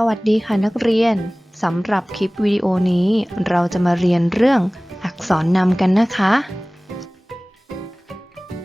สวัสดีค่ะนักเรียน สำหรับคลิปวิดีโอนี้ เราจะมาเรียนเรื่องอักษรนำกันนะคะ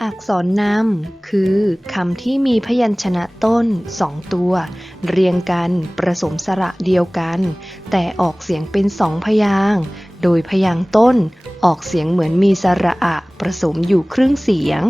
อักษรนำคือคำที่มีพยัญชนะต้นสองตัว เรียงกันประสมสระเดียวกัน แต่ออกเสียงเป็นสองพยางโดยพยางต้นออกเสียงเหมือนมีสระอะผสมอยู่ครึ่งเสียง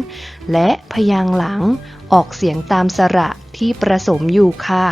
และพยางหลังออกเสียงตามสระที่ประสมอยู่ค่ะ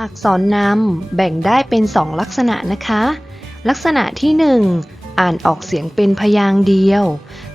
อักษรนำแบ่งได้เป็นสองลักษณะนะคะ ลักษณะที่หนึ่งอ่านออกเสียงเป็นพยางค์เดียว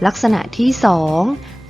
ลักษณะที่สอง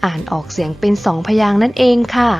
อ่านออกเสียงเป็นสองพยางค์นั่นเองค่ะ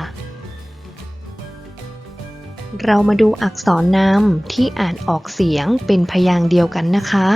เรามาดูอักษรนำที่อ่านออกเสียงเป็นพยางค์เดียวกันนะคะ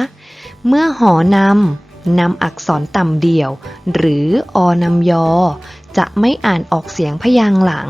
เมื่อหอนำนำอักษรต่ำเดี่ยว หรืออนำยอ จะไม่อ่านออกเสียงพยางค์หลัง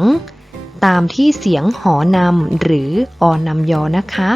ตามที่เสียงหอนำหรืออนำยอนะคะ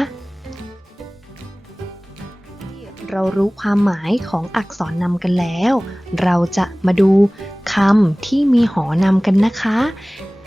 เรารู้ความหมายของอักษรนำกันแล้ว เราจะมาดูคำที่มีหอนำกันนะคะ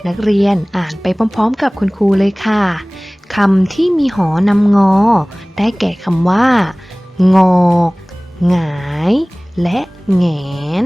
นักเรียนอ่านไปพร้อมๆ กับคุณครูเลยค่ะคำที่มีหอนำงอ ได้แก่คำว่า งอกหงาย และแงน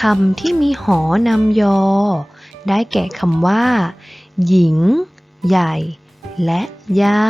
คำที่มีหอนำยอ ได้แก่คำว่า หญิง ใหญ่ และย่า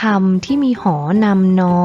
คำที่มีหอนำนอ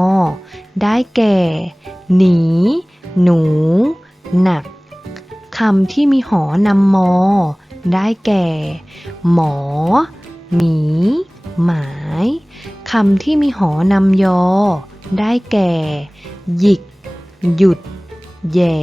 ได้แก่ หนี หนู หนักคำที่มีหอนำมอ ได้แก่ หมอ หมี หมายคำที่มีหอนำยอ ได้แก่ หยิก หยุด แย่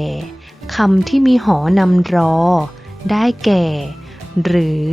คำที่มีหอนำรอ ได้แก่ หรือ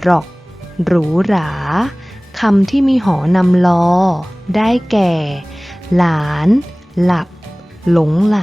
หรอก หรูหราคำที่มีหอนำลอ ได้แก่ หลาน หลับ หลงไหล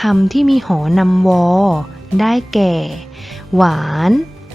คำที่มีหอนำวอ ได้แก่ หวาน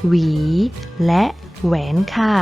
หวี และแหวนค่ะ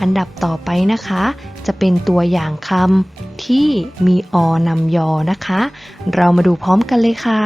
อันดับต่อไปนะคะ จะเป็นตัวอย่างคำที่มีอนำยอนะคะ เรามาดูพร้อมกันเลยค่ะ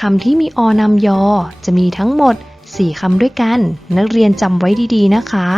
คำที่มีอนำยอจะมีทั้งหมด 4คำด้วยกัน นักเรียนจำไว้ดีๆนะคะ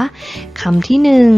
คำที่หนึ่ง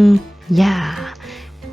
อย่า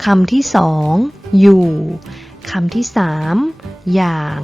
คำที่สองอยู่คำที่สามอย่าง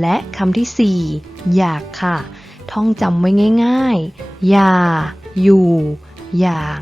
และคำที่สี่อยากค่ะ ท่องจำไว้ง่าย ๆ อย่า อยู่ อย่าง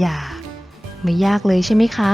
อยาก ไม่ยากเลยใช่ไหมคะ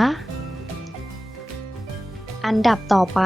อันดับต่อไป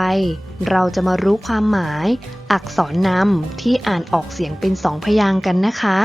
เราจะมารู้ความหมาย อักษรนำที่อ่านออกเสียงเป็นสองพยางค์กันนะคะ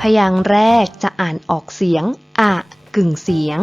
พยางค์แรกจะอ่านออกเสียงอะกึ่งเสียง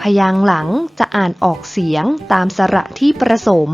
พยางค์หลังจะอ่านออกเสียงตามสระที่ประสม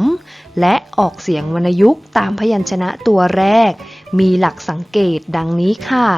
และออกเสียงวรรณยุกต์ตามพยัญชนะตัวแรก มีหลักสังเกตดังนี้ค่ะ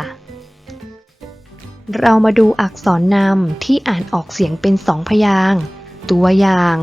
เรามาดูอักษรนำที่อ่านออกเสียงเป็นสองพยางค์ตัวอย่าง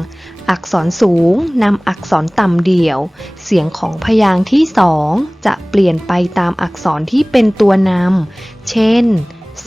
อักษรสูงนำอักษรต่ำเดี่ยว เสียงของพยางค์ที่สองจะเปลี่ยนไปตามอักษรที่เป็นตัวนำ เช่น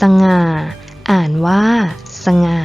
สง่า อ่านว่า สง่า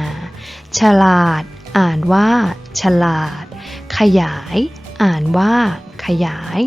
ฉลาด อ่านว่า ฉลาด ขยาย อ่านว่า ขยาย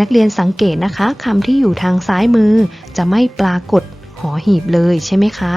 นักเรียนสังเกตนะคะคำที่อยู่ทางซ้ายมือจะไม่ปรากฏหอหีบเลยใช่ไหมคะ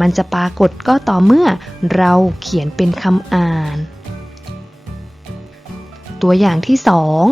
มันจะปรากฏก็ต่อเมื่อเราเขียนเป็นคำอ่าน ตัวอย่างที่สอง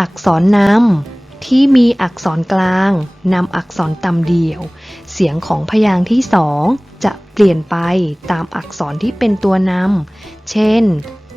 อักษรนำที่มีอักษรกลางนำอักษรต่ำเดี่ยว เสียงของพยางค์ที่สองจะเปลี่ยนไปตามอักษรที่เป็นตัวนำเช่น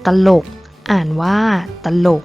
ตลก อ่านว่า ตลก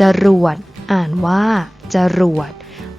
จรวด อ่านว่า จรวด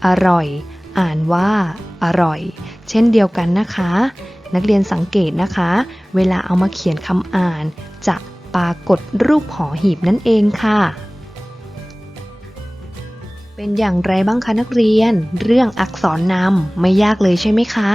อร่อย อ่านว่า อร่อย เช่นเดียวกันนะคะ นักเรียนสังเกตนะคะ เวลาเอามาเขียนคำอ่านจะปรากฏรูปหอหีบนั่นเองค่ะ เป็นอย่างไรบ้างคะนักเรียน เรื่องอักษรนำไม่ยากเลยใช่ไหมคะ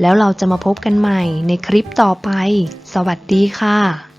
แล้วเราจะมาพบกันใหม่ในคลิปต่อไป สวัสดีค่ะ